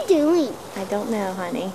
he doing? I don't know, honey.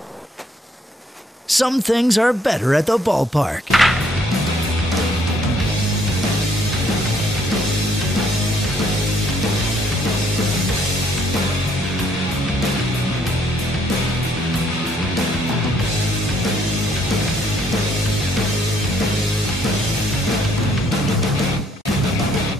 Some things are better at the ballpark.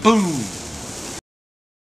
Boom!